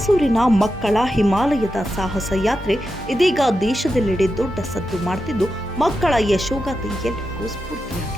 ಮೈಸೂರಿನ ಮಕ್ಕಳ ಹಿಮಾಲಯದ ಸಾಹಸ ಯಾತ್ರೆ ಇದೀಗ ದೇಶದೆಲ್ಲೆಡೆ ದೊಡ್ಡ ಸದ್ದು ಮಾಡುತ್ತಿದ್ದು ಮಕ್ಕಳ ಯಶೋಗಾಥೆ ಎಲ್ಲರಿಗೂ ಸ್ಫೂರ್ತಿಯಾಗಿದೆ.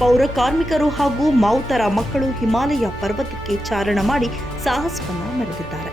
ಪೌರ ಕಾರ್ಮಿಕರು ಹಾಗೂ ಮಾವುತರ ಮಕ್ಕಳು ಹಿಮಾಲಯ ಪರ್ವತಕ್ಕೆ ಚಾರಣ ಮಾಡಿ ಸಾಹಸವನ್ನು ಮೆರೆದಿದ್ದಾರೆ.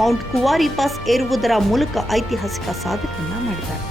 ಮೌಂಟ್ ಕುವಾರಿ ಪಾಸ್ ಏರುವುದರ ಮೂಲಕ ಐತಿಹಾಸಿಕ ಸಾಧನೆಯನ್ನ ಮಾಡಿದ್ದಾರೆ.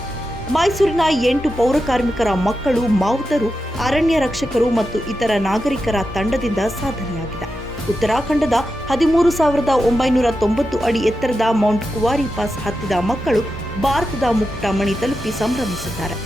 ಮೈಸೂರಿನ ಎಂಟು ಪೌರ ಕಾರ್ಮಿಕರ ಮಕ್ಕಳು, ಮಾವುತರು, ಅರಣ್ಯ ರಕ್ಷಕರು ಮತ್ತು ಇತರ ನಾಗರಿಕರ ತಂಡದಿಂದ ಸಾಧನೆಯಾಗಿದೆ. ಉತ್ತರಾಖಂಡದ ಹದಿಮೂರು ಸಾವಿರದ ಒಂಬೈನೂರ ತೊಂಬತ್ತು ಅಡಿ ಎತ್ತರದ ಮೌಂಟ್ ಕುವಾರಿ ಪಾಸ್ ಹತ್ತಿದ ಮಕ್ಕಳು ಭಾರತದ ಮುಕ್ತ ಮಣಿ ತಲುಪಿ ಸಂಭ್ರಮಿಸಿದ್ದಾರೆ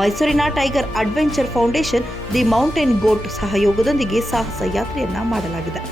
ಮೈಸೂರಿನ tiger adventure foundation, the mountain goat ಸಹಯೋಗದೊಂದಿಗೆ ಸಾಹಸ ಯಾತ್ರೆಯನ್ನ ಮಾಡಲಾಗಿದೆ.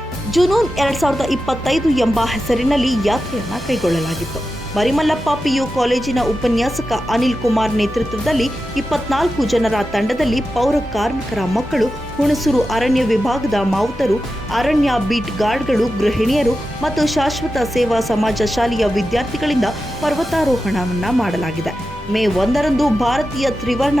ಜುನೂನ್ ಎರಡ್ ಸಾವಿರದ ಇಪ್ಪತ್ತೈದು ಎಂಬ ಹೆಸರಿನಲ್ಲಿ ಯಾತ್ರೆಯನ್ನ ಕೈಗೊಳ್ಳಲಾಗಿತ್ತು. ಮರಿಮಲ್ಲಪ್ಪ ಪಿಯು ಕಾಲೇಜಿನ ಉಪನ್ಯಾಸಕ ಅನಿಲ್ ಕುಮಾರ್ ನೇತೃತ್ವದಲ್ಲಿ ಇಪ್ಪತ್ನಾಲ್ಕು ಜನರ ತಂಡದಲ್ಲಿ ಪೌರ ಕಾರ್ಮಿಕರ ಮಕ್ಕಳು, ಹುಣಸೂರು ಅರಣ್ಯ ವಿಭಾಗದ ಮಾವುತರು, ಅರಣ್ಯ ಬೀಟ್ ಗಾರ್ಡ್ಗಳು, ಗೃಹಿಣಿಯರು ಮತ್ತು ಶಾಶ್ವತ ಸೇವಾ ಸಮಾಜ ಶಾಲೆಯ ವಿದ್ಯಾರ್ಥಿಗಳಿಂದ ಪರ್ವತಾರೋಹಣವನ್ನ ಮಾಡಲಾಗಿದೆ. ಮೇ ಒಂದರಂದು ಭಾರತೀಯ ತ್ರಿವರ್ಣ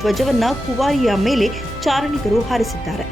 ಧ್ವಜವನ್ನ ಕುವಾರಿಯ ಮೇಲೆ ಚಾರಣಿಗರು ಹಾರಿಸಿದ್ದಾರೆ.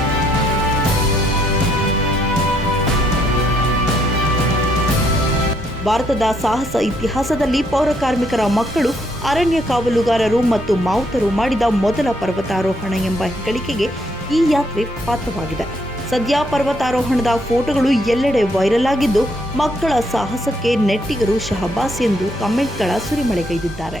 ಭಾರತದ ಸಾಹಸ ಇತಿಹಾಸದಲ್ಲಿ ಪೌರ ಕಾರ್ಮಿಕರ ಮಕ್ಕಳು, ಅರಣ್ಯ ಕಾವಲುಗಾರರು ಮತ್ತು ಮಾವುತರು ಮಾಡಿದ ಮೊದಲ ಪರ್ವತಾರೋಹಣ ಎಂಬ ಹೆಗ್ಗಳಿಕೆಗೆ ಈ ಯಾತ್ರೆ ಪಾತ್ರವಾಗಿದೆ. ಸದ್ಯ ಪರ್ವತಾರೋಹಣದ ಫೋಟೋಗಳು ಎಲ್ಲೆಡೆ ವೈರಲ್ ಆಗಿದ್ದು, ಮಕ್ಕಳ ಸಾಹಸಕ್ಕೆ ನೆಟ್ಟಿಗರು ಶಹಬಾಸ್ ಎಂದು ಕಮೆಂಟ್ಗಳ ಸುರಿಮಳೆಗೈದಿದ್ದಾರೆ.